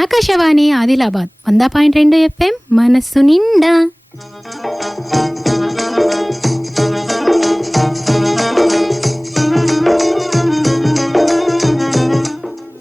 ఆకాశవాణి ఆదిలాబాద్ వంద పాయింట్ రెండు ఎఫ్ఎం మనస్సు నిండా.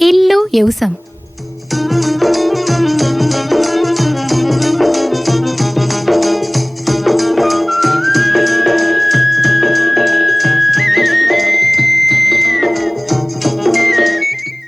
ఇల్లు వ్యవసాయం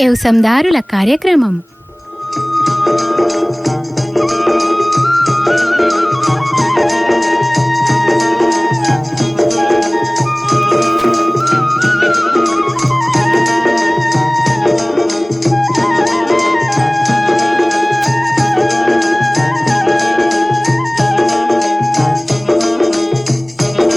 యవసందారుల కార్యక్రమం.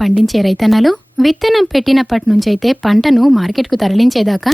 పండించే రైతన్నలు విత్తనం పెట్టినప్పటి నుంచైతే పంటను మార్కెట్కు తరలించేదాకా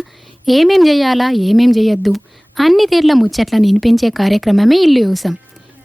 ఏమేం చేయాలా ఏమేం చేయొద్దు అన్ని తీర్ల ముచ్చట్లను వినిపించే కార్యక్రమమే ఇల్లు వ్యవసాయం.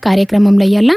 కార్యక్రమంలో ఇయ్యాల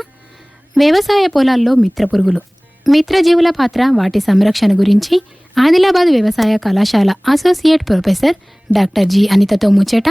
వ్యవసాయ పొలాల్లో మిత్ర పురుగులు. మిత్రజీవుల పాత్ర వాటి సంరక్షణ గురించి ఆదిలాబాద్ వ్యవసాయ కళాశాల అసోసియేట్ ప్రొఫెసర్ డాక్టర్ జి అనితతో ముచ్చట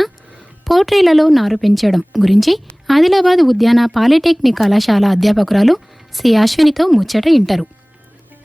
పోట్రీలలో నారు పెంచడం గురించి ఆదిలాబాద్ ఉద్యాన పాలిటెక్నిక్ కళాశాల అధ్యాపకురాలు సి అశ్వినితో ముచ్చట ఇంటారు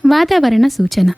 వాతావరణ సూచన.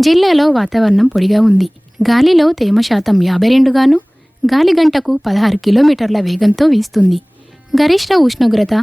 జిల్లాలో వాతావరణం పొడిగా ఉంది. గాలిలో తేమ శాతం యాభై రెండుగాను గాలి గంటకు పదహారు కిలోమీటర్ల వేగంతో వీస్తుంది. గరిష్ట ఉష్ణోగ్రత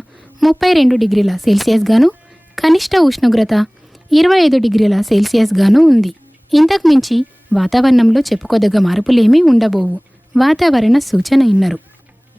ముప్పై రెండు డిగ్రీల సెల్సియస్గాను కనిష్ట ఉష్ణోగ్రత ఇరవై ఐదు డిగ్రీల సెల్సియస్గాను ఉంది. ఇంతకు మించి వాతావరణంలో చెప్పుకోదగ్గ మార్పులేమీ ఉండబోవు. వాతావరణ సూచన ఇన్నరు.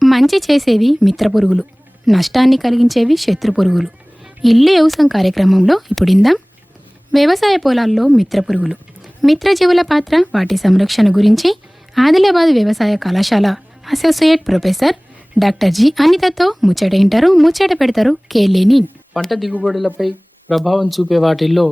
మంచి చేసేవి మిత్ర పురుగులు నష్టాన్ని కలిగించేవి శత్రు పురుగులు. ఇల్లు వ్యవసాయం కార్యక్రమంలో ఇప్పుడిందాం వ్యవసాయ పొలాల్లో మిత్ర పురుగులు మిత్రజీవుల పాత్ర వాటి సంరక్షణ గురించి ఆదిలాబాద్ వ్యవసాయ కళాశాల అసోసియేట్ ప్రొఫెసర్ డాక్టర్ జి. అనితతో ముచ్చట ఇంటారు ముచ్చట పెడతారు కేలేని పంట దిగుబడులపై ప్రభావం చూపే వాటిల్లో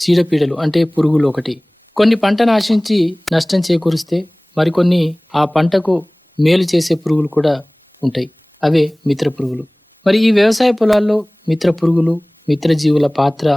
చీడపీడలు అంటే పురుగులు ఒకటి. కొన్ని పంట నాశించి నష్టం చేకూరిస్తే మరికొన్ని ఆ పంటకు మేలు చేసే పురుగులు కూడా ఉంటాయి. అవే మిత్ర పురుగులు. మరి ఈ వ్యవసాయ పొలాల్లో మిత్ర పురుగులు మిత్రజీవుల పాత్ర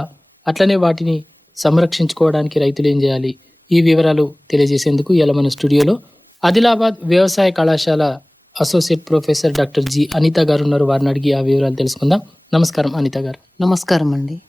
అట్లనే వాటిని సంరక్షించుకోవడానికి రైతులు ఏం చేయాలి? ఈ వివరాలు తెలియజేసేందుకు ఇలా మన స్టూడియోలో ఆదిలాబాద్ వ్యవసాయ కళాశాల associate professor doctor G Anitha గారు ఉన్నారు. వారిని అడిగి ఆ వివరాలు తెలుసుకుందాం. నమస్కారం అనిత గారు. నమస్కారం అండి.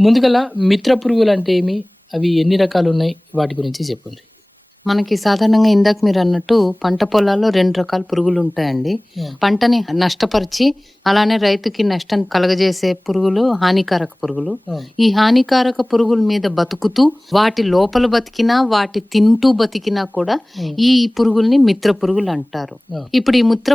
ముందుగల మిత్ర పురుగులు అంటే ఏమి? అవి ఎన్ని రకాలు ఉన్నాయి? వాటి గురించి చెప్పండి. మనకి సాధారణంగా ఇందాక మీరు అన్నట్టు పంట పొలాల్లో రెండు రకాల పురుగులు ఉంటాయండి. పంటని నష్టపరిచి అలానే రైతుకి నష్టం కలగజేసే పురుగులు హానికారక పురుగులు. ఈ హానికారక పురుగుల మీద బతుకుతూ వాటి లోపల బతికినా వాటి తింటూ బతికినా కూడా ఈ పురుగుల్ని మిత్ర పురుగులు అంటారు. ఇప్పుడు ఈ మిత్ర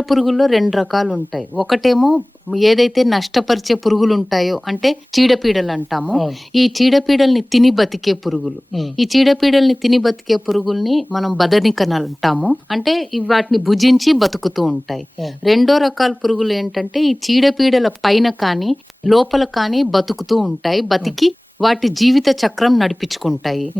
పురుగుల్లో రెండు రకాలు ఉంటాయి. ఒకటేమో ఏదైతే నష్టపరిచే పురుగులు ఉంటాయో అంటే చీడపీడలు అంటామో ఈ చీడపీడల్ని తిని బతికే పురుగులు. ఈ చీడపీడల్ని తిని బతికే పురుగుల్ని మనం బదనికలు అంటాము అంటే వాటిని భుజించి బతుకుతూ ఉంటాయి. రెండో రకాల పురుగులు ఏంటంటే ఈ చీడపీడల పైన కానీ లోపల కానీ బతుకుతూ ఉంటాయి బతికి వాటి జీవిత చక్రం నడిపించుకుంటాయి.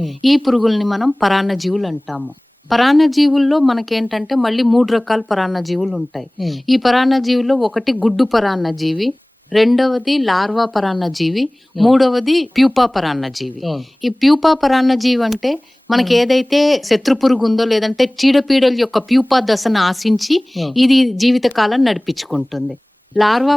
ఈ పురుగుల్ని మనం పరాన్నజీవులు అంటాము పరాన్నజీవుల్లో మనకేంటంటే మళ్ళీ మూడు రకాల పరాన్నజీవులు ఉంటాయి ఈ పరాన్నజీవుల్లో ఒకటి గుడ్డు పరాన్నజీవి రెండవది లార్వా పరాన్నజీవి మూడవది ప్యూపా పరాన్నజీవి. ఈ ప్యూపా పరాన్నజీవి అంటే మనకి ఏదైతే శత్రు పురుగు ఉందో లేదంటే చీడపీడల యొక్క ప్యూపా దశను ఆశించి ఇది జీవితకాలం నడిపించుకుంటుంది. లార్వా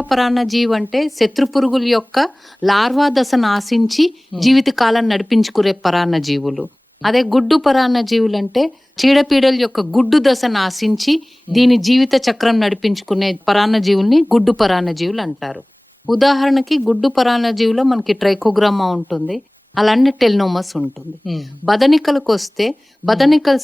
పరాన్నజీవి అంటే శత్రు పురుగుల యొక్క లార్వా దశను ఆశించి జీవితకాలం నడిపించుకునే పరాన్నజీవులు. అదే గుడ్డు పరాన్న జీవులు అంటే చీడపీడల యొక్క గుడ్డు దశను ఆశించి దీని జీవిత చక్రం నడిపించుకునే పరాన్న జీవుల్ని గుడ్డు పరాన్న జీవులు అంటారు. ఉదాహరణకి గుడ్డు పరాన్న జీవులో మనకి ట్రైకోగ్రామా ఉంటుంది అలానే టెల్నోమస్ ఉంటుంది. బదనికలకు వస్తే బదనికలు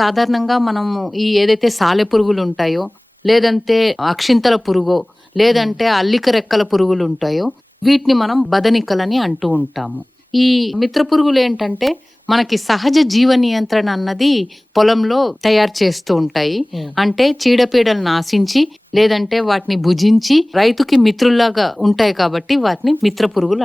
సాధారణంగా మనము ఈ ఏదైతే సాలె పురుగులు ఉంటాయో లేదంటే అక్షింతల పురుగో లేదంటే అల్లిక రెక్కల పురుగులు ఉంటాయో వీటిని మనం బదనికలని అంటూ ఉంటాము. ఈ మిత్ర పురుగులు ఏంటంటే మనకి సహజ జీవ నియంత్రణ అన్నది పొలంలో తయారు చేస్తూ ఉంటాయి. అంటే చీడపీడలను ఆశించి లేదంటే వాటిని భుజించి రైతుకి మిత్రుల్లాగా ఉంటాయి కాబట్టి వాటిని మిత్ర పురుగులు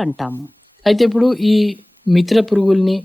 అంటాము. అయితే ఇప్పుడు ఈ మిత్ర పురుగుల్ని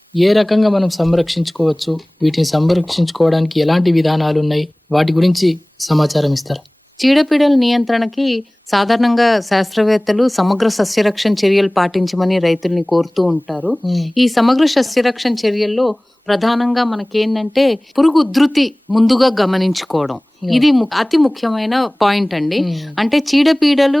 ఏ రకంగా మనం సంరక్షించుకోవచ్చు? వీటిని సంరక్షించుకోవడానికి ఎలాంటి విధానాలు ఉన్నాయి వాటి గురించి సమాచారం ఇస్తారు? చీడపీడల నియంత్రణకి సాధారణంగా శాస్త్రవేత్తలు సమగ్ర సస్యరక్షణ చర్యలు పాటించమని రైతుల్ని కోరుతూ ఉంటారు. ఈ సమగ్ర సస్యరక్షణ చర్యల్లో ప్రధానంగా మనకేందంటే పురుగు ఉధృతి ముందుగా గమనించుకోవడం. ఇది అతి ముఖ్యమైన పాయింట్ అండి. అంటే చీడపీడలు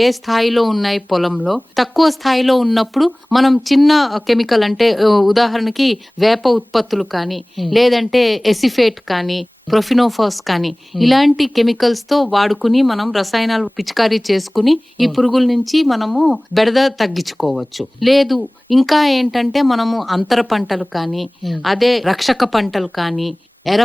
ఏ స్థాయిలో ఉన్నాయి పొలంలో? తక్కువ స్థాయిలో ఉన్నప్పుడు మనం చిన్న కెమికల్ అంటే ఉదాహరణకి వేప ఉత్పత్తులు కానీ లేదంటే ఎసిఫేట్ కానీ ప్రొఫినోఫాస్ కానీ. ఇలాంటి కెమికల్స్తో వాడుకుని మనం రసాయనాలు పిచికారీ చేసుకుని ఈ పురుగుల నుంచి మనము బెడద తగ్గించుకోవచ్చు. లేదు ఇంకా ఏంటంటే మనము అంతర పంటలు కానీ అదే రక్షక పంటలు కానీ ఎర్ర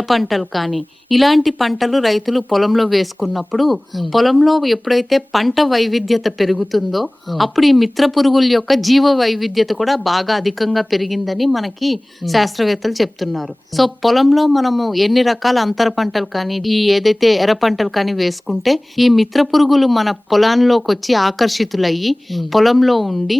పంటలు కానీ ఇలాంటి పంటలు రైతులు పొలంలో వేసుకున్నప్పుడు పొలంలో ఎప్పుడైతే పంట వైవిధ్యత పెరుగుతుందో అప్పుడు ఈ మిత్ర పురుగుల యొక్క జీవ వైవిధ్యత కూడా బాగా అధికంగా పెరిగిందని మనకి శాస్త్రవేత్తలు చెప్తున్నారు. సో పొలంలో మనము ఎన్ని రకాల అంతర పంటలు కానీ ఈ ఏదైతే ఎర్ర పంటలు కానీ వేసుకుంటే ఈ మిత్ర పురుగులు మన పొలాల్లోకి వచ్చి ఆకర్షితులయ్యి పొలంలో ఉండి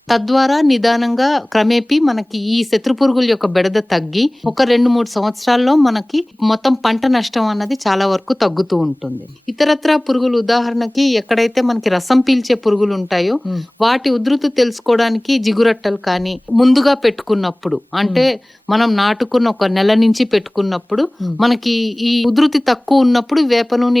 తద్వారా నిదానంగా క్రమేపీ మనకి ఈ శత్రు పురుగుల యొక్క బెడద తగ్గి ఒక రెండు మూడు సంవత్సరాల్లో మనకి మొత్తం పంట నష్టం అన్నది చాలా వరకు తగ్గుతూ ఉంటుంది. ఇతరత్ర పురుగులు ఉదాహరణకి ఎక్కడైతే మనకి రసం పీల్చే పురుగులు ఉంటాయో వాటి ఉధృతి తెలుసుకోవడానికి జిగురట్టలు కానీ ముందుగా పెట్టుకున్నప్పుడు అంటే మనం నాటుకున్న ఒక నెల నుంచి పెట్టుకున్నప్పుడు మనకి ఈ ఉధృతి తక్కువ ఉన్నప్పుడు వేప నూనె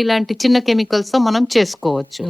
ఇలాంటి చిన్న కెమికల్స్తో మనం చేసుకోవచ్చు.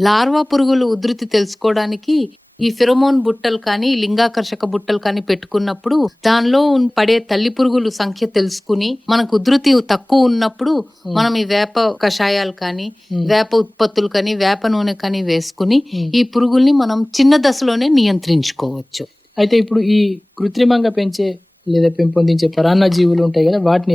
లార్వా పురుగులు ఉధృతి తెలుసుకోవడానికి ఈ ఫిరోమోన్ బుట్టలు కానీ లింగాకర్షక బుట్టలు కానీ పెట్టుకున్నప్పుడు దానిలో పడే తల్లి పురుగులు సంఖ్య తెలుసుకుని మనకు ఉధృతి తక్కువ ఉన్నప్పుడు మనం ఈ వేప కషాయాలు కానీ వేప ఉత్పత్తులు కానీ వేప నూనె కానీ వేసుకుని ఈ పురుగుల్ని మనం చిన్న దశలోనే నియంత్రించుకోవచ్చు. అయితే ఇప్పుడు ఈ కృత్రిమంగా పెంచే లేదా పెంపొందించే పరాన్న జీవులు ఉంటాయి కదా వాటిని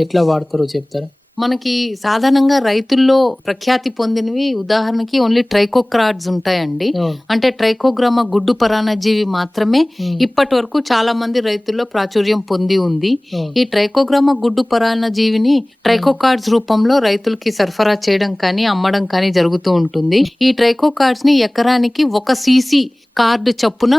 ఎట్లా వాడతారో చెప్తారా? మనకి సాధారణంగా రైతుల్లో ప్రఖ్యాతి పొందినవి ఉదాహరణకి ఓన్లీ ట్రైకోక్రాడ్స్ ఉంటాయండి. అంటే ట్రైకోగ్రామా గుడ్డు పరాన్నజీవి మాత్రమే ఇప్పటి వరకు చాలా మంది రైతుల్లో ప్రాచుర్యం పొంది ఉంది. ఈ ట్రైకోగ్రామా గుడ్డు పరాన్నజీవిని ట్రైకోకార్డ్స్ రూపంలో రైతులకి సరఫరా చేయడం కానీ అమ్మడం కానీ జరుగుతూ ఉంటుంది ఈ ట్రైకోకార్డ్స్ని ఎకరానికి ఒక సీసీ కార్డు చొప్పున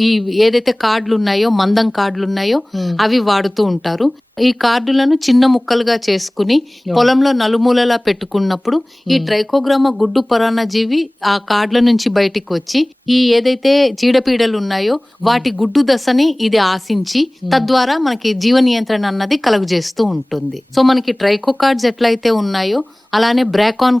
ఈ ఏదైతే కార్డులు ఉన్నాయో మందం కార్డులు ఉన్నాయో అవి వాడుతూ ఉంటారు. ఈ కార్డులను చిన్న ముక్కలుగా చేసుకుని పొలంలో నలుమూలలా పెట్టుకున్నప్పుడు ఈ ట్రైకోగ్రామా గుడ్డు పరాన్నజీవి ఆ కార్డుల నుంచి బయటికి వచ్చి ఈ ఏదైతే చీడపీడలు ఉన్నాయో వాటి గుడ్డు దశని ఇది ఆశించి తద్వారా మనకి జీవ నియంత్రణ అన్నది కలుగజేస్తూ ఉంటుంది. సో మనకి ట్రైకో కార్డ్స్ ఎట్లయితే ఉన్నాయో అలానే బ్రాకాన్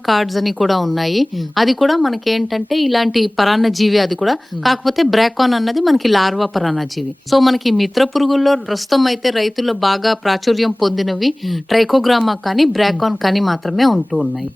కార్డ్స్ అని కూడా ఉన్నాయి. అది కూడా మనకి ఏంటంటే ఇలాంటి పరాన్నజీవి అది కూడా కాకపోతే బ్రాకాన్ అన్నది మనకి లార్వా పరాన్నజీవి సో మనకి మిత్ర పురుగుల్లో ప్రస్తుతం అయితే రైతుల్లో బాగా ప్రాచుర్యం పొందినవి ట్రైకోగ్రామా కానీ బ్రాకాన్ కానీ మాత్రమే ఉంటూ ఉన్నాయి.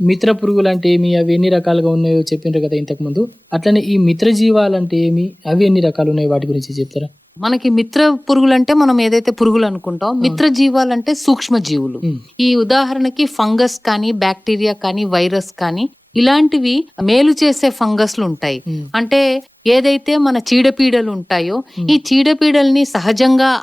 మిత్ర పురుగులు అంటే ఏమి? అవి ఎన్ని రకాలుగా ఉన్నాయో చెప్పిండ్రు కదా ఇంతకు ముందు అట్లనే ఈ మిత్ర జీవాలు అంటే ఏమి? అవి ఎన్ని రకాలు ఉన్నాయి? వాటి గురించి చెప్తారా? మనకి మిత్ర పురుగులు అంటే మనం ఏదైతే పురుగులు అనుకుంటాం మిత్ర జీవాలు అంటే సూక్ష్మ జీవులు. ఈ ఉదాహరణకి ఫంగస్ కానీ బ్యాక్టీరియా కానీ వైరస్ కానీ ఇలాంటివి మేలు చేసే ఫంగస్లు ఉంటాయి అంటే ఏదైతే మన చీడపీడలు ఉంటాయో ఈ చీడపీడల్ని సహజంగా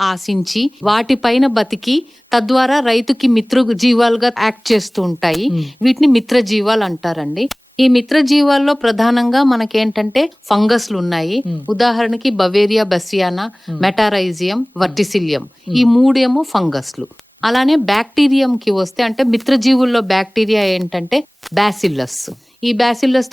ఆశించి వాటిపైన బతికి తద్వారా రైతుకి మిత్ర జీవాలుగా యాక్ట్ చేస్తూ ఉంటాయి వీటిని మిత్ర జీవాలు అంటారండి. ఈ మిత్ర జీవాల్లో ప్రధానంగా మనకేంటంటే ఫంగస్లు ఉన్నాయి ఉదాహరణకి బవేరియా బసియానా మెటారైజియం వర్టిసిలియం ఈ మూడేమో ఫంగస్లు. అలానే బ్యాక్టీరియం కి వస్తే అంటే మిత్రజీవుల్లో బ్యాక్టీరియా ఏంటంటే బ్యాసిల్లస్ ఈ బ్యాసిల్లస్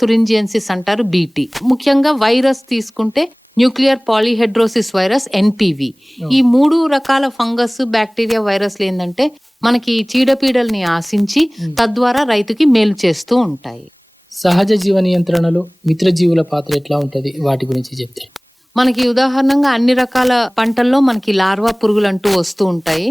తురింజియన్సిస్ అంటారు బీటీ. ముఖ్యంగా వైరస్ తీసుకుంటే న్యూక్లియర్ పాలిహెడ్రోసిస్ వైరస్ ఎన్పివి. ఈ మూడు రకాల ఫంగస్ బ్యాక్టీరియా వైరస్లు ఏంటంటే మనకి చీడపీడల్ని ఆశించి తద్వారా రైతుకి మేలు చేస్తూ ఉంటాయి. సహజ జీవ నియంత్రణలో మిత్ర జీవుల పాత్ర ఎట్లా ఉంటది? వాటి గురించి చెప్తారు మనకి ఉదాహరణంగా అన్ని రకాల పంటల్లో మనకి లార్వా పురుగులు అంటూ వస్తూ ఉంటాయి.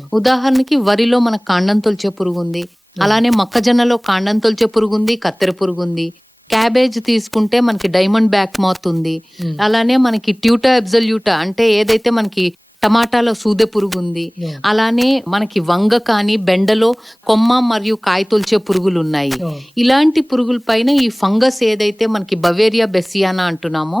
ఉదాహరణకి వరిలో మనకు కాండం తొలిచే పురుగు ఉంది అలానే మొక్కజొన్నలో కాండం తొలిచే పురుగు ఉంది కత్తెర పురుగు ఉంది క్యాబేజ్ తీసుకుంటే మనకి డైమండ్ బ్యాక్ మాత్ ఉంది. అలానే మనకి ట్యూటా ఎబ్జల్యూటా అంటే ఏదైతే మనకి టమాటాలో సూదె పురుగు ఉంది. అలానే మనకి వంగ కానీ బెండలో కొమ్మ మరియు కాయ తొలిచే పురుగులు ఉన్నాయి ఇలాంటి పురుగుల పైన ఈ ఫంగస్ ఏదైతే మనకి బవేరియా బెసియానా అంటున్నామో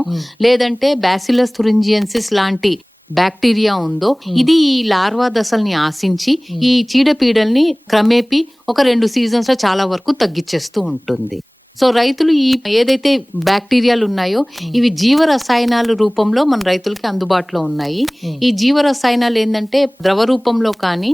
లేదంటే బ్యాసిలస్ తురింజియన్సిస్ లాంటి బ్యాక్టీరియా ఉందో ఇది ఈ లార్వా దశల్ని ఆశించి ఈ చీడపీడల్ని క్రమేపీ ఒక రెండు సీజన్స్లో చాలా వరకు తగ్గించేస్తూ ఉంటుంది. సో రైతులు ఈ ఏదైతే బ్యాక్టీరియాలు ఉన్నాయో ఇవి జీవ రసాయనాల రూపంలో మన రైతులకి అందుబాటులో ఉన్నాయి. ఈ జీవ రసాయనాలు ఏంటంటే ద్రవ రూపంలో కానీ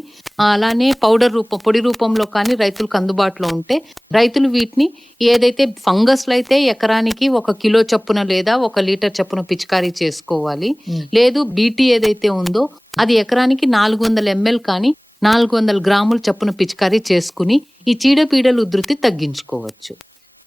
అలానే పౌడర్ రూపం పొడి రూపంలో కానీ రైతులకు అందుబాటులో ఉంటే రైతులు వీటిని ఏదైతే ఫంగస్లు అయితే ఎకరానికి ఒక కిలో చొప్పున లేదా ఒక లీటర్ చొప్పున పిచికారీ చేసుకోవాలి. లేదు బీటీ ఏదైతే ఉందో అది ఎకరానికి నాలుగు వందల ఎంఎల్ కానీ నాలుగు వందల గ్రాముల చొప్పున పిచికారీ చేసుకుని ఈ చీడపీడల ఉధృతి తగ్గించుకోవచ్చు.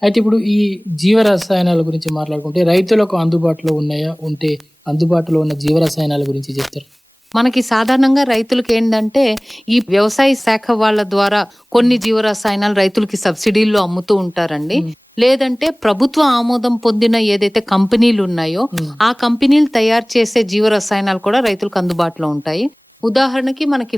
అయితే ఇప్పుడు ఈ జీవ రసాయనాల గురించి మాట్లాడుకుంటే రైతులకు అందుబాటులో ఉన్నాయా? ఉంటే అందుబాటులో ఉన్న జీవ రసాయనాల గురించి చెప్తారు. మనకి సాధారణంగా రైతులకు ఏంటంటే ఈ వ్యవసాయ శాఖ వాళ్ళ ద్వారా కొన్ని జీవరసాయనాలు రైతులకి సబ్సిడీల్లో అమ్ముతూ ఉంటారండి. లేదంటే ప్రభుత్వ ఆమోదం పొందిన ఏదైతే కంపెనీలు ఉన్నాయో ఆ కంపెనీలు తయారు చేసే జీవరసాయనాలు కూడా రైతులకు అందుబాటులో ఉంటాయి. ఉదాహరణకి మనకి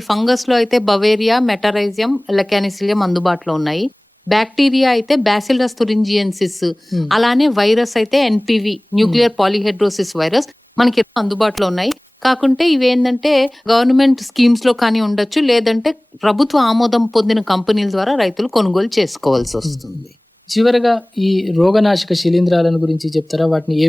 ఫంగస్లో అయితే బవేరియా మెటరైజియం లెకానిసిలియం అందుబాటులో ఉన్నాయి. బ్యాక్టీరియా అయితే బ్యాసిలస్ తురింజియన్సిస్ అలానే వైరస్ అయితే ఎన్పివి న్యూక్లియర్ పాలిహెడ్రోసిస్ వైరస్ మనకి అందుబాటులో ఉన్నాయి. కాకుంటే ఇవేంటంటే గవర్నమెంట్ స్కీమ్స్లో కానీ ఉండొచ్చు లేదంటే ప్రభుత్వ ఆమోదం పొందిన కంపెనీల ద్వారా రైతులు కొనుగోలు చేసుకోవాల్సి వస్తుంది. చివరగా ఈ రోగనాశక శిలీంధ్రాలను గురించి చెప్తారా? వాటిని ఏ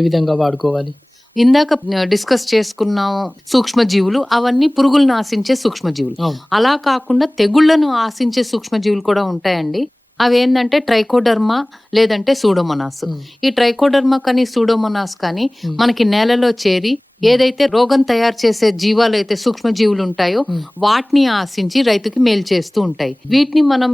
విధంగా వాడుకోవాలి? ఇందాక డిస్కస్ చేసుకున్నాం సూక్ష్మజీవులు అవన్నీ పురుగులను ఆశించే సూక్ష్మజీవులు. అలా కాకుండా తెగుళ్ళను ఆశించే సూక్ష్మజీవులు కూడా ఉంటాయండి. అవి ఏంటంటే ట్రైకోడర్మా లేదంటే సూడోమోనాస్. ఈ ట్రైకోడర్మా కానీ సూడోమోనాస్ కానీ మనకి నేలలో చేరి ఏదైతే రోగం తయారు చేసే జీవాలు అయితే సూక్ష్మజీవులు ఉంటాయో వాటిని ఆశించి రైతుకి మేలు చేస్తూ ఉంటాయి. వీటిని మనం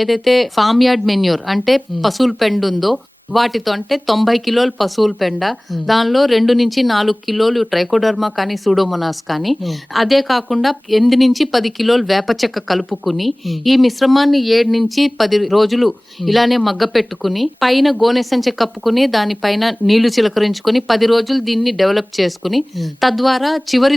ఏదైతే ఫామ్ యార్డ్ మెన్యూర్ అంటే పశువుల పెండు ఉందో వాటితో అంటే తొంభై కిలోలు పశువుల పెండ దానిలో రెండు నుంచి నాలుగు కిలోలు ట్రైకోడర్మా కానీ సూడోమోనాస్ కానీ. అదే కాకుండా ఎనిమిది నుంచి పది కిలోలు వేప చెక్క కలుపుకుని ఈ మిశ్రమాన్ని ఏడు నుంచి పది రోజులు ఇలానే మగ్గ పెట్టుకుని పైన గోనె సంచె కప్పుకుని దానిపైన నీళ్ళు చిలకరించుకుని పది రోజులు దీన్ని డెవలప్ చేసుకుని తద్వారా చివరి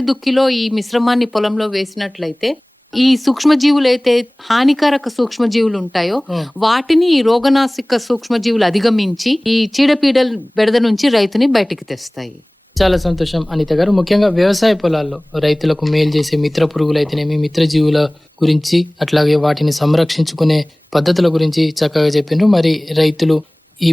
దుక్కిలో ఈ మిశ్రమాన్ని పొలంలో వేసినట్లయితే ఈ సూక్ష్మజీవులు అయితే హానికారక సూక్ష్మజీవులు ఉంటాయో వాటిని ఈ రోగనాశక సూక్ష్మజీవులు అధిగమించి ఈ చీడపీడల బెడద నుంచి రైతుని బయటికి తెస్తాయి. చాలా సంతోషం అనిత గారు. ముఖ్యంగా వ్యవసాయ పొలాల్లో రైతులకు మేలు చేసే మిత్ర పురుగులు అయితేనేమి మిత్రజీవుల గురించి అట్లాగే వాటిని సంరక్షించుకునే పద్ధతుల గురించి చక్కగా చెప్పిండ్రు మరి రైతులు ఈ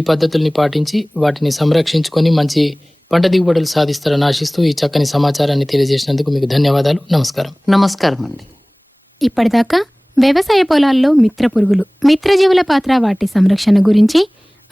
పద్ధతుల్ని పాటించి వాటిని సంరక్షించుకొని మంచి పంట దిగుబడులు సాధిస్తారని ఆశిస్తూ ఈ చక్కని సమాచారాన్ని తెలియజేసినందుకు మీకు ధన్యవాదాలు. నమస్కారం. నమస్కారం అండి ఇప్పటిదాకా వ్యవసాయ పొలాల్లో మిత్ర పురుగులు మిత్రజీవుల పాత్ర వాటి సంరక్షణ గురించి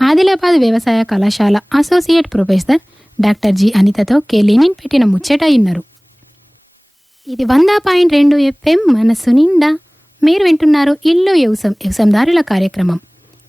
ఆదిలాబాద్ వ్యవసాయ కళాశాల అసోసియేట్ ప్రొఫెసర్ డాక్టర్ జి అనితతో కే లెనిన్ పెట్టిన ముచ్చట ఇన్నారు. ఇది వంద పాయింట్ రెండు ఎఫ్ఎం మనసు నిండా మీరు వింటున్నారు ఇల్లు వ్యవసం వ్యవసందారుల కార్యక్రమం.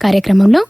కార్యక్రమంలో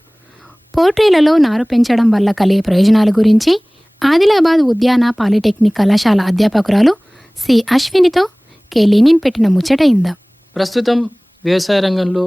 పోట్రీలలో నారు పెంచడం వల్ల కలిగే ప్రయోజనాల గురించి ఆదిలాబాద్ ఉద్యాన పాలిటెక్నిక్ కళాశాల అధ్యాపకురాలు సి అశ్వినితో కే లెనిన్ పెట్టిన ముచ్చట ఇందాం. ప్రస్తుతం వ్యవసాయ రంగంలో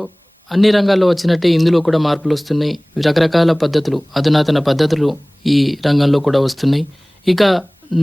అన్ని రంగాల్లో వచ్చినట్టే ఇందులో కూడా మార్పులు వస్తున్నాయి. రకరకాల పద్ధతులు అధునాతన పద్ధతులు ఈ రంగంలో కూడా వస్తున్నాయి. ఇక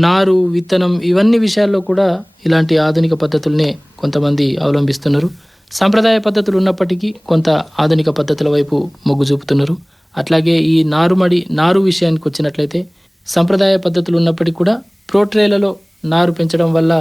నారు విత్తనం ఇవన్నీ విషయాల్లో కూడా ఇలాంటి ఆధునిక పద్ధతులనే కొంతమంది అవలంబిస్తున్నారు. సాంప్రదాయ పద్ధతులు ఉన్నప్పటికీ కొంత ఆధునిక పద్ధతుల వైపు మొగ్గు చూపుతున్నారు. అట్లాగే ఈ నారుమడి నారు విషయానికి వచ్చినట్లయితే సంప్రదాయ పద్ధతులు ఉన్నప్పటికీ కూడా ప్రోట్రేలలో నారు పెంచడం వల్ల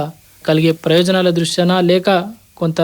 కలిగే ప్రయోజనాల దృష్ట్యాన లేక కొంత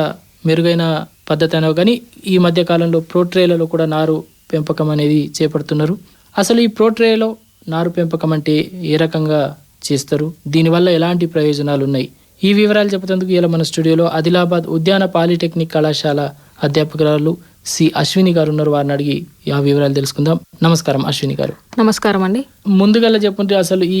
మెరుగైన పద్ధతి అనో కానీ ఈ మధ్య కాలంలో ప్రోట్రేలలో కూడా నారు పెంపకం అనేది చేపడుతున్నారు. అసలు ఈ ప్రోట్రేలో నారు పెంపకం అంటే ఏ రకంగా చేస్తారు? దీనివల్ల ఎలాంటి ప్రయోజనాలు ఉన్నాయి ఈ వివరాలు చెప్పేందుకు ఇలా మన స్టూడియోలో ఆదిలాబాద్ ఉద్యాన పాలిటెక్నిక్ కళాశాల అధ్యాపకురాలు సి అశ్విని గారు ఉన్నారు. వారిని అడిగి ఆ వివరాలు తెలుసుకుందాం. నమస్కారం అశ్విని గారు. నమస్కారం అండి. ముందుగా చెప్పుంటే అసలు ఈ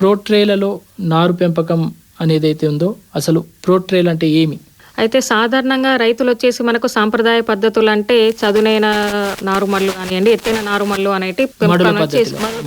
ప్రోట్రేలలో నారు పెంపకం అనేది అయితే ఉందో అసలు ప్రోట్రేల్ అంటే ఏమి? అయితే సాధారణంగా రైతులు వచ్చేసి మనకు సాంప్రదాయ పద్ధతులు అంటే చదునైన నారుమల్లు కానివ్వండి ఎత్తైన నారుమల్లు అనేటి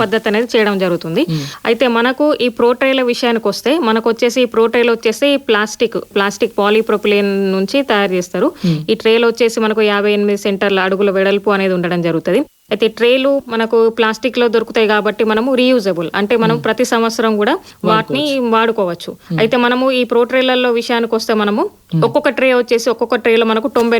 పద్ధతి అనేది చేయడం జరుగుతుంది. అయితే మనకు ఈ ప్రోటైల విషయానికి వస్తే మనకు వచ్చేసి ఈ ప్రోటైల్ వచ్చేసి ప్లాస్టిక్ ప్లాస్టిక్ పాలీప్రొపిలేన్ నుంచి తయారు చేస్తారు. ఈ ట్రేలో వచ్చేసి మనకు యాభై ఎనిమిది సెంటర్ల అడుగుల వెడల్పు అనేది ఉండడం జరుగుతుంది. అయితే ట్రేలు మనకు ప్లాస్టిక్లో దొరుకుతాయి కాబట్టి మనము రీయూజబుల్ అంటే మనం ప్రతి సంవత్సరం కూడా వాటిని వాడుకోవచ్చు. అయితే మనము ఈ ప్రో ట్రేలలో విషయానికి వస్తే మనము ఒక్కొక్క ట్రే వచ్చేసి ఒక్కొక్క ట్రేలో మనకు తొంభై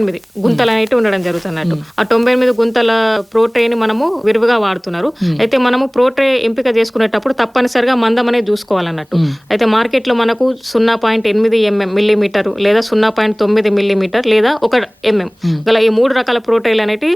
ఎనిమిది గుంతలు అనేవి ఉండడం జరుగుతున్నట్టు. ఆ తొంభై ఎనిమిది గుంతల ప్రో ట్రేని మనము విరివిగా వాడుతున్నారు. అయితే మనము ప్రో ట్రే ఎంపిక చేసుకునేటప్పుడు తప్పనిసరిగా మందం అనేది చూసుకోవాలన్నట్టు అయితే మార్కెట్లో మనకు సున్నా పాయింట్ ఎనిమిది ఎంఎం మిల్లీమీటర్ లేదా సున్నా పాయింట్ తొమ్మిది మిల్లీమీటర్ లేదా ఒక ఎంఎం గల ఈ మూడు రకాల ప్రోటైల్ అనేటి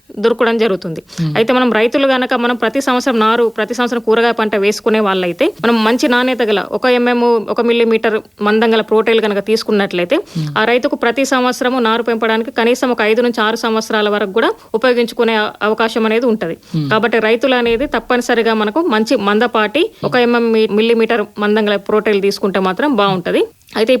దొరకడం జరుగుతుంది. అయితే మనం రైతులు గనక మనం ప్రతి సంవత్సరం నారు ప్రతి సంవత్సరం కూరగాయ పంట వేసుకునే వాళ్ళైతే మనం మంచి నాణ్యత గల ఒక ఎంఎం ఒక మిల్లీమీటర్ మందం గల ప్రోటైల్ కనుక తీసుకున్నట్లయితే ఆ రైతుకు ప్రతి సంవత్సరము నారు పెంపడానికి కనీసం ఒక ఐదు నుంచి ఆరు సంవత్సరాల వరకు కూడా ఉపయోగించుకునే అవకాశం అనేది ఉంటది. కాబట్టి రైతులు అనేది తప్పనిసరిగా మనకు మంచి మందపాటి ఒక ఎంఎం మిల్లీమీటర్ మందం గల ప్రోటైల్ తీసుకుంటే మాత్రం బాగుంటది. అయితే ఈ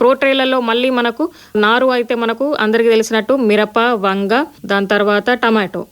ప్రోట్రేలలో మళ్ళీ మనకు నారు అయితే మనకు అందరికి తెలిసినట్టు మిరప వంగ దాని తర్వాత టమాటో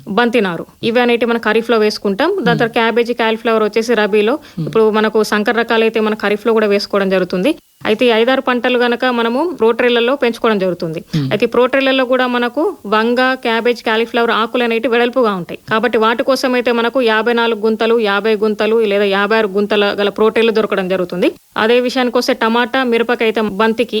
బంతి నారు. ఇవి అనేటి మనం ఖరీఫ్లో వేసుకుంటాం. దాని తర్వాత క్యాబేజీ కాలీఫ్లవర్ వచ్చేసి రబీలో. ఇప్పుడు మనకు సంకర రకాలు అయితే మన ఖరీఫ్లో కూడా వేసుకోవడం జరుగుతుంది. అయితే ఈ ఐదారు పంటలు గనక మనము ప్రోట్రేలలో పెంచుకోవడం జరుగుతుంది. అయితే ప్రోట్రేలలో కూడా మనకు వంగ క్యాబేజ్ కాలీఫ్లవర్ ఆకులు అనేవి వెడల్పుగా ఉంటాయి. కాబట్టి వాటి కోసం అయితే మనకు యాభై నాలుగు గుంతలు యాభై గుంతలు లేదా యాభై ఆరు గుంతల గల ప్రోటీన్లు దొరకడం జరుగుతుంది. అదే విషయానికి వస్తే టమాటా మిరపకైతే బంతికి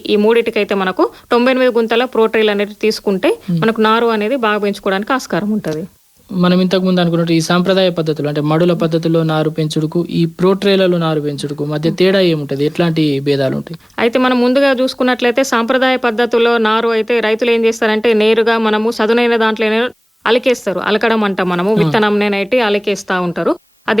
ఈ మూడిటికైతే మనకు తొంభై ఎనిమిది గుంతల ప్రోటీన్లు అనేది తీసుకుంటే మనకు నారు అనేది బాగా పెంచుకోవడానికి ఆస్కారం ఉంటుంది. మనం ఇంతకు ముందు అనుకున్నట్టు ఈ సాంప్రదాయ పద్ధతులు అంటే మడుల పద్ధతిలో నారు పెంచుడుకు ఈ ప్రోట్రేలలో నారు పెంచుడుకు మధ్య తేడా ఏముంటుంది? ఎట్లాంటి భేదాలు ఉంటాయి? అయితే మనం ముందుగా చూసుకున్నట్లయితే సాంప్రదాయ పద్ధతుల్లో నారు అయితే రైతులు ఏం చేస్తారంటే నేరుగా మనము సదునైన దాంట్లోనే అలికేస్తారు. అలకడం అంట మనము. విత్తనంనేనైతే అలికేస్తా ఉంటారు. అది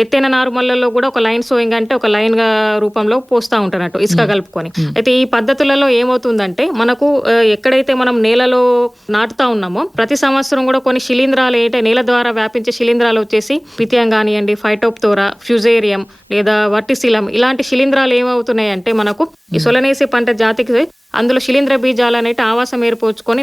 ఎత్తైన నారుమల్లలో కూడా ఒక లైన్ సోయింగ్ అంటే ఒక లైన్గా రూపంలో పోస్తా ఉంటారన్నట్టు ఇసుక కలుపుకొని. అయితే ఈ పద్ధతులలో ఏమవుతుందంటే మనకు ఎక్కడైతే మనం నేలలో నాటుతా ఉన్నామో ప్రతి సంవత్సరం కూడా కొన్ని శిలీంధ్రాలు ఏంటంటే నేల ద్వారా వ్యాపించే శిలీంధ్రాలు వచ్చేసి పితియం కానివ్వండి ఫైటోప్తోరా ఫ్యూజేరియం లేదా వర్టిసిలం ఇలాంటి శిలీంధ్రాలు ఏమవుతున్నాయి అంటే మనకు ఈ సొలనేసి పంట జాతికి అందులో శిలీంధ్ర బీజాలు అనేవి ఆవాసం ఏర్పరచుకొని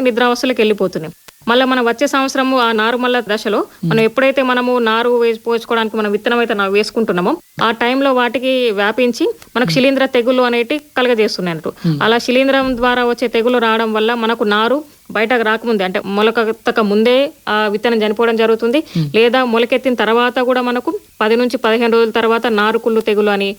నిద్రావస్థలకు వెళ్ళిపోతున్నాయి మళ్ళీ మనం వచ్చే సంవత్సరము ఆ నారుమల్ల దశలో మనం ఎప్పుడైతే మనము నారు వేసి పోసుకోవడానికి మనం విత్తనం అయితే వేసుకుంటున్నామో ఆ టైంలో వాటికి వ్యాపించి మనకు శిలీంధ్ర తెగులు అనేటి కలగజేస్తున్నాయి అన్నట్టు అలా శిలీంధ్రం ద్వారా వచ్చే తెగులు రావడం వల్ల మనకు నారు బయటకు రాకముందే అంటే మొలకెత్తక ముందే ఆ విత్తనం చనిపోవడం జరుగుతుంది. లేదా మొలకెత్తిన తర్వాత కూడా మనకు పది నుంచి పదిహేను రోజుల తర్వాత నారు కుళ్ళు తెగులు అని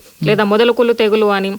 లేదా మొదలు కుళ్ళు తెగులు అని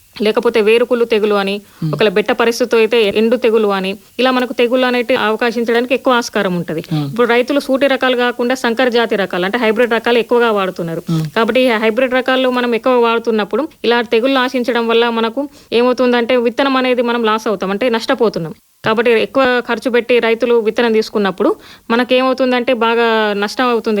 లేకపోతే వేరుకుళ్ళు తెగులు అని ఒకవేళ బెట్ట పరిస్థితి అయితే ఎండు తెగులు అని ఇలా మనకు తెగులు అనేటి అవకాశించడానికి ఎక్కువ ఆస్కారం ఉంటది. ఇప్పుడు రైతులు సూటి రకాలు కాకుండా సంకర జాతి రకాలు అంటే హైబ్రిడ్ రకాలు ఎక్కువగా వాడుతున్నారు. కాబట్టి ఈ హైబ్రిడ్ రకాలు మనం ఎక్కువ వాడుతున్నప్పుడు ఇలా తెగుళ్ళు ఆశించడం వల్ల మనకు ఏమవుతుందంటే విత్తనం అనేది మనం లాస్ అవుతాం అంటే నష్టపోతున్నాం. కాబట్టి ఎక్కువ ఖర్చు పెట్టి రైతులు విత్తనం తీసుకున్నప్పుడు మనకేమవుతుందంటే బాగా నష్టం అవుతుంది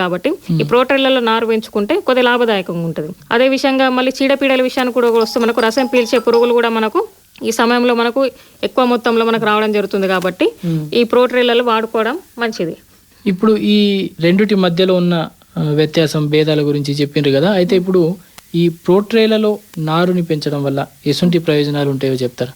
కాబట్టి ఈ ప్రోటీన్లలో నారు పెంచుకుంటే కొద్దిగా లాభదాయకంగా ఉంటుంది. అదే విషయంగా మళ్ళీ చీడపీడల విషయాన్ని కూడా వస్తే మనకు రసం పీల్చే పురుగులు కూడా మనకు ఈ సమయంలో మనకు ఎక్కువ మొత్తంలో మనకు రావడం జరుగుతుంది కాబట్టి ఈ ప్రోటీన్లలో వాడుకోవడం మంచిది. ఇప్పుడు ఈ రెండిటి మధ్యలో ఉన్న వ్యత్యాసం భేదాల గురించి చెప్పిండ్రు కదా. అయితే ఇప్పుడు ఈ ప్రోట్రేలలో నారుని పెంచడం వల్ల ఎటువంటి ప్రయోజనాలు ఉంటాయో చెప్తారా?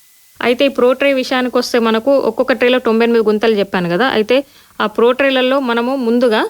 అయితే ఈ ప్రోట్రే విషయానికి వస్తే మనకు ఒక్కొక్క ట్రేలో తొంభై ఎనిమిది గుంతలు చెప్పాను కదా. అయితే ఆ ప్రోట్రేలలో మనము ముందుగా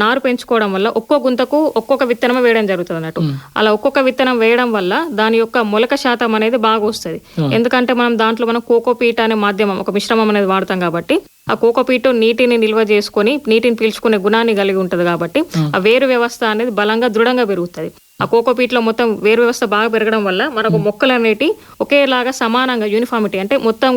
నారు పెంచుకోవడం వల్ల ఒక్కో గుంతకు ఒక్కొక్క విత్తనం వేయడం జరుగుతుంది అన్నట్టు. అలా ఒక్కొక్క విత్తనం వేయడం వల్ల దాని యొక్క మొలక శాతం అనేది బాగా వస్తుంది. ఎందుకంటే మనం దాంట్లో మనం కోకోపీట్ అనే మాధ్యమం ఒక మిశ్రమం అనేది వాడతాం కాబట్టి ఆ కోకోపీట్ నీటిని నిల్వ చేసుకొని నీటిని పీల్చుకునే గుణాన్ని కలిగి ఉంటది కాబట్టి ఆ వేరు వ్యవస్థ అనేది బలంగా దృఢంగా పెరుగుతుంది. ఆ కోకోపీట్లో మొత్తం వేరు వ్యవస్థ బాగా పెరగడం వల్ల మనకు మొక్కలు అనేటి ఒకేలాగా సమానంగా యూనిఫామిటీ అంటే మొత్తం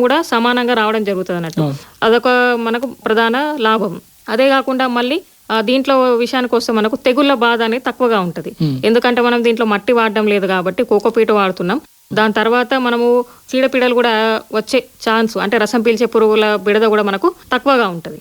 కూడా సమానంగా రావడం జరుగుతుంది అన్నట్టు. అదొక మనకు ప్రధాన లాభం. అదే కాకుండా మళ్ళీ ఆ, దీంట్లో విషయానికి వస్తే మనకు తెగుళ్ళ బాధ అనేది తక్కువగా ఉంటది. ఎందుకంటే మనం దీంట్లో మట్టి వాడడం లేదు కాబట్టి కోకోపీట వాడుతున్నాం. దాని తర్వాత మనము చీడపీడలు కూడా వచ్చే ఛాన్స్ అంటే రసం పీల్చే పురుగుల బిడద కూడా మనకు తక్కువగా ఉంటది.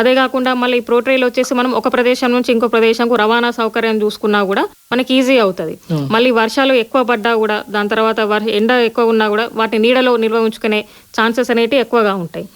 అదే కాకుండా మళ్ళీ ఈ ప్రోట్రైల్ వచ్చేసి మనం ఒక ప్రదేశం నుంచి ఇంకో ప్రదేశంకు రవాణా సౌకర్యం చూసుకున్నా కూడా మనకి ఈజీ అవుతుంది. మళ్ళీ వర్షాలు ఎక్కువ పడ్డా కూడా దాని తర్వాత ఎండ ఎక్కువ ఉన్నా కూడా వాటి నీడలో నిల్వ ఉంచుకునే ఛాన్సెస్ అనేవి ఎక్కువగా ఉంటాయి.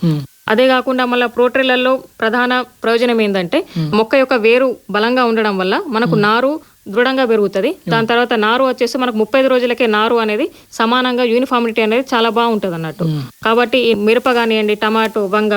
అదే కాకుండా మళ్ళీ ప్రోట్రీలలో ప్రధాన ప్రయోజనం ఏంటంటే మొక్క యొక్క వేరు బలంగా ఉండడం వల్ల మనకు నారు దృఢంగా పెరుగుతుంది. దాని తర్వాత నారు వచ్చేసి మనకు ముప్పై ఐదు రోజులకే నారు అనేది సమానంగా యూనిఫామిటీ అనేది చాలా బాగుంటది అన్నట్టు కాబట్టి ఈ మిరప కానివ్వండి టమాటో వంగ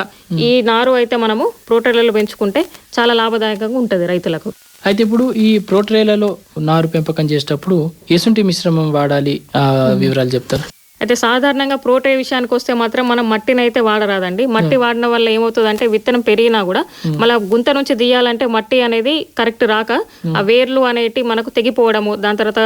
ఈ నారు అయితే మనము ప్రోటీన్లలో పెంచుకుంటే చాలా లాభదాయకంగా ఉంటది రైతులకు. అయితే ఇప్పుడు ఈ ప్రోట్రేలలో నారు పెంపకం చేసేటప్పుడు ఎసుంటి మిశ్రమం వాడాలి ఆ వివరాలు చెప్తారు? అయితే సాధారణంగా ప్రోటే విషయానికి వస్తే మాత్రం మనం మట్టిని అయితే వాడరాదండి. మట్టి వాడడం వల్ల ఏమవుతుందంటే విత్తనం పెరిగినా కూడా మళ్ళీ గుంత నుంచి తీయాలంటే మట్టి అనేది కరెక్ట్ రాక ఆ వేర్లు అనేటి మనకు తెగిపోవడము దాని తర్వాత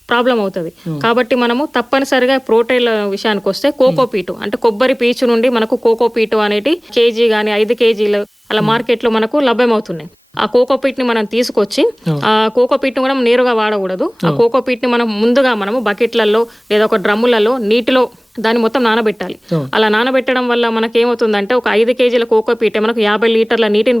ప్రాబ్లం అవుతుంది. కాబట్టి మనము తప్పనిసరిగా ప్రోటీన్ల విషయానికి వస్తే కోకోపీటు అంటే కొబ్బరి పీచు నుండి మనకు కోకోపీటు అనేటి కేజీ గాని ఐదు కేజీలు అలా మార్కెట్లో మనకు లభ్యమవుతున్నాయి. ఆ కోకోపీట్ని మనం తీసుకొచ్చి ఆ. కోకోపీట్ని కూడా నేరుగా వాడకూడదు. ఆ కోకోపీట్ని మనం ముందుగా మనము బకెట్లలో లేదా ఒక డ్రమ్ములలో నీటిలో దాన్ని మొత్తం నానబెట్టాలి. అలా నానబెట్టడం వల్ల మనకి ఏమవుతుందంటే ఒక ఐదు కేజీల కోకోపీట్ మనకు యాభై లీటర్ల నీటిని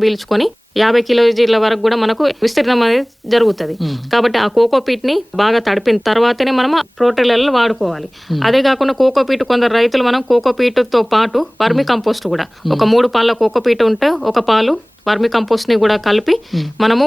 పీల్చుకొని యాభై కిలోజీల వరకు కూడా మనకు విస్తీర్ణం అనేది జరుగుతుంది. కాబట్టి ఆ కోకోపీట్ని బాగా తడిపిన తర్వాతనే మనం ప్రోటీన్లలో వాడుకోవాలి. అదే కాకుండా కోకోపీట్ కొందరు రైతులు మనం కోకోపీట్తో పాటు వర్మి కంపోస్ట్ కూడా ఒక మూడు పాల కోకోపీట్ ఉంటే ఒక పాలు వర్మి కంపోస్ట్ని కూడా కలిపి మనము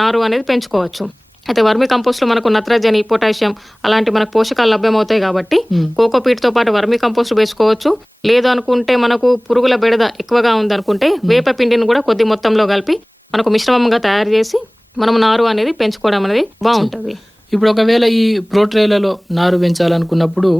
నారు అనేది పెంచుకోవచ్చు. అయితే వర్మి కంపోస్ట్లో మనకు నత్రజని పొటాషియం అలాంటి మనకు పోషకాలు లభ్యమవుతాయి కాబట్టి కోకోపీట్తో పాటు వర్మి కంపోస్ట్ వేసుకోవచ్చు. లేదు అనుకుంటే మనకు పురుగుల బెడద ఎక్కువగా ఉందనుకుంటే వేప పిండిని కూడా కొద్ది మొత్తంలో కలిపి మనకు మిశ్రమంగా తయారు చేసి మనం నారు అనేది పెంచుకోవడం అనేది బాగుంటది. ఇప్పుడు ఒకవేళ ఈ ప్రోట్రేలలో నారు పెంచాలనుకున్నప్పుడు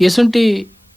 ఎసుంటి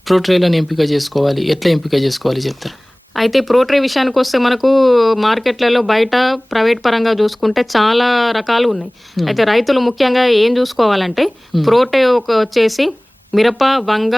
ప్రోట్రేలను ఎంపిక చేసుకోవాలి? ఎట్లా ఎంపిక చేసుకోవాలి చెప్తారు? అయితే ప్రోట్రీ విషయానికి వస్తే మనకు మార్కెట్లలో బయట ప్రైవేట్ పరంగా చూసుకుంటే చాలా రకాలు ఉన్నాయి. అయితే రైతులు ముఖ్యంగా ఏం చూసుకోవాలంటే ప్రోటే ఒక వచ్చేసి మిరప వంగ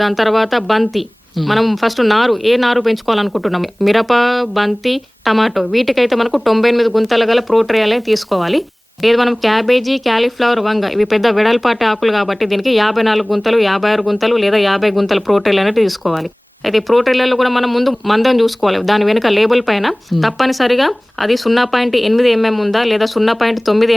దాని తర్వాత బంతి. మనం ఫస్ట్ నారు ఏ నారు పెంచుకోవాలనుకుంటున్నాం? మిరప బంతి టమాటో. వీటికైతే మనకు తొంభై ఎనిమిది గుంతల గల ప్రోట్రేయాలే తీసుకోవాలి. లేదు మనం క్యాబేజీ క్యాలీఫ్లవర్ వంగ. ఇవి పెద్ద వెడల్పాటి ఆకులు కాబట్టి దీనికి యాభై నాలుగు గుంతలు యాభై ఆరు గుంతలు లేదా యాభై గుంతలు ప్రోటీన్లు అనేది తీసుకోవాలి. అయితే ప్రోటీన్లలో కూడా మనం ముందు మందం చూసుకోవాలి. దాని వెనుక లేబుల్ పైన తప్పనిసరిగా అది సున్నా పాయింట్ ఎనిమిది ఎంఎం ఉందా? లేదా సున్నా పాయింట్ తొమ్మిది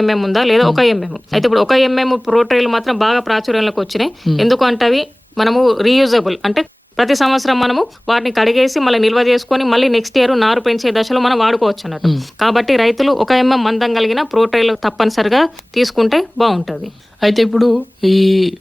ఎంఎం ఉందా? లేదా ఒక ఎంఎం. అయితే ఇప్పుడు ఒక ఎంఎం ప్రోటీన్లు మాత్రం బాగా ప్రాచుర్యంలోకి వచ్చినాయి. ఎందుకు అంటే అవి మనము రీయూజబుల్. అంటే ప్రతి సంవత్సరం మనము వాటిని కడిగేసి మళ్ళీ నిల్వ చేసుకొని మళ్ళీ నెక్స్ట్ ఇయర్ నారు పెంచే దశలో మనం వాడుకోవచ్చు అన్నట్టు. కాబట్టి రైతులు ఒక ఎంఎం మందం కలిగిన ప్రోటీన్లు తప్పనిసరిగా తీసుకుంటే బాగుంటది. అయితే ఇప్పుడు ఈ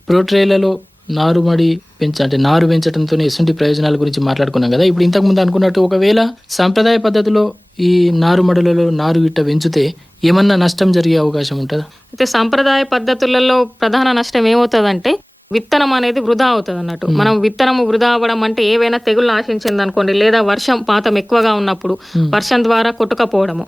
ప్రోట్రేలలో నారుమడి పెంచ అంటే నారు పెంచడంతో ఎటువంటి ప్రయోజనాల గురించి మాట్లాడుకున్నాం కదా. ఇప్పుడు ఇంతకుముందు అనుకున్నట్టు ఒకవేళ సాంప్రదాయ పద్ధతిలో ఈ నారుమడులలో నారు గిట్ట పెంచితే ఏమన్నా నష్టం జరిగే అవకాశం ఉంటుందా? అయితే సాంప్రదాయ పద్ధతులలో ప్రధాన నష్టం ఏమవుతుందంటే విత్తనం అనేది వృధా అవుతుంది అన్నట్టు మనం విత్తనము వృధా అవ్వడం అంటే ఏవైనా తెగుళ్ళు ఆశించింది అనుకోండి లేదా వర్షం పాతం ఎక్కువగా ఉన్నప్పుడు వర్షం ద్వారా కొట్టుకపోవడము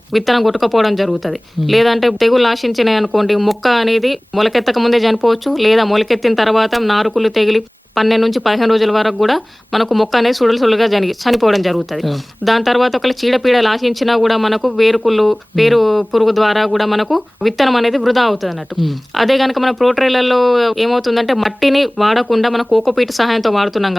విత్తనం కొట్టుకపోవడం జరుగుతుంది. లేదంటే తెగుళ్ళు ఆశించినాయి అనుకోండి మొక్క అనేది మొలకెత్తక ముందే చనిపోవచ్చు లేదా మొలకెత్తిన తర్వాత నారుకులు తెగిలి పన్నెండు నుంచి పదిహేను రోజుల వరకు కూడా మనకు మొక్క అనేది సుడులు సుడులుగా జరిగి చనిపోవడం జరుగుతుంది. దాని తర్వాత ఒకవేళ చీడపీడలు ఆశించినా కూడా మనకు వేరుకుళ్ళు వేరు పురుగు ద్వారా కూడా మనకు విత్తనం అనేది వృధా అవుతుంది అన్నట్టు అదే కనుక మన ప్రోట్రేలలో ఏమవుతుందంటే మట్టిని వాడకుండా మన కోకోపీట్ సహాయంతో వాడుతున్నాం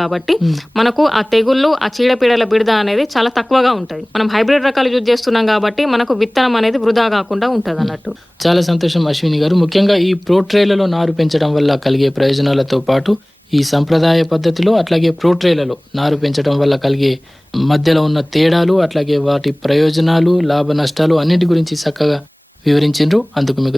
కాబట్టి మనకు ఆ తెగుళ్ళు ఆ చీడపీడల బిడద అనేది చాలా తక్కువగా ఉంటది. మనం హైబ్రిడ్ రకాలు యూజ్ చేస్తున్నాం కాబట్టి మనకు విత్తనం అనేది వృధా కాకుండా ఉంటది అన్నట్టు చాలా సంతోషం అశ్విని గారు. ముఖ్యంగా ఈ ప్రోట్రేలలో నారు పెంచడం వల్ల కలిగే ప్రయోజనాలతో పాటు ఈ సంప్రదాయ పద్ధతిలో అట్లాగే ప్రోట్రేలలో నారు పెంచడం వల్ల కలిగే మధ్యలో ఉన్న తేడాలు అట్లాగే వాటి ప్రయోజనాలు లాభ నష్టాలు అన్నిటి గురించి చక్కగా వివరించిండ్రు. అందుకు మీకు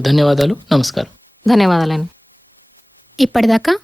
ధన్యవాదాలు. నమస్కారం. ధన్యవాదాలండి. ఇప్పటిదాకా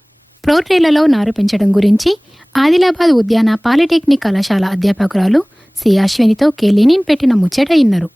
ప్రోట్రేలలో నారు పెంచడం గురించి ఆదిలాబాద్ ఉద్యాన పాలిటెక్నిక్ కళాశాల అధ్యాపకురాలు సి అశ్వినితో కెలినిన్ పెట్టిన ముచ్చట ఇన్నారు.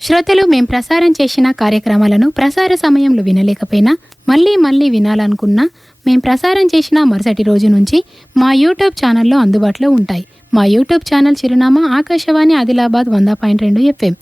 శ్రోతలు మేం ప్రసారం చేసిన కార్యక్రమాలను ప్రసార సమయంలో వినలేకపోయినా మళ్ళీ మళ్ళీ వినాలనుకున్నా మేం ప్రసారం చేసిన మరుసటి రోజు నుంచి మా యూట్యూబ్ ఛానల్లో అందుబాటులో ఉంటాయి. మా యూట్యూబ్ ఛానల్ చిరునామా ఆకాశవాణి ఆదిలాబాద్ వంద పాయింట్ రెండు ఎఫ్ఎం.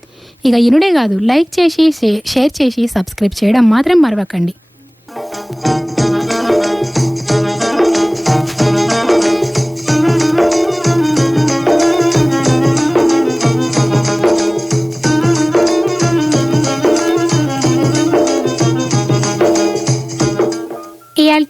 ఇక ఇనుడే కాదు లైక్ చేసి షే- షేర్ చేసి సబ్స్క్రైబ్ చేయడం మాత్రం మరవకండి.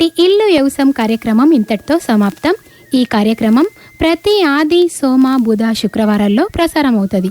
ఇయాల్టి ఇల్లు వ్యవసాయం కార్యక్రమం ఇంతటితో సమాప్తం. ఈ కార్యక్రమం ప్రతి ఆది సోమ బుధ శుక్రవారాల్లో ప్రసారం అవుతుంది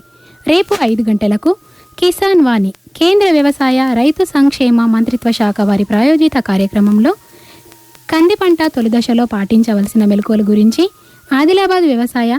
రేపు ఐదు గంటలకు కిసాన్ వాణి కేంద్ర వ్యవసాయ రైతు సంక్షేమ మంత్రిత్వ శాఖ వారి ప్రాయోజిత కార్యక్రమంలో కంది పంట తొలి దశలో పాటించవలసిన మెలకువల గురించి ఆదిలాబాద్ వ్యవసాయ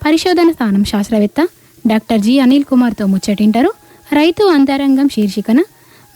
పరిశోధన స్థానం శాస్త్రవేత్త డాక్టర్ జి అనిల్ కుమార్తో ముచ్చటింటారు. రైతు అంతరంగం శీర్షికన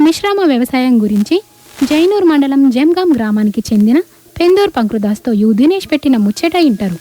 మిశ్రమ వ్యవసాయం గురించి జైనూర్ మండలం జంగాం గ్రామానికి చెందిన పెందూర్ పంకృదాస్తో యు దినేష్ పెట్టిన ముచ్చట ఇంటారు.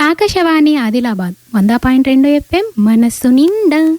ఆకాశవాణి ఆదిలాబాద్ వంద పాయింట్ రెండు ఎఫ్ఎం మనస్సు నిండా.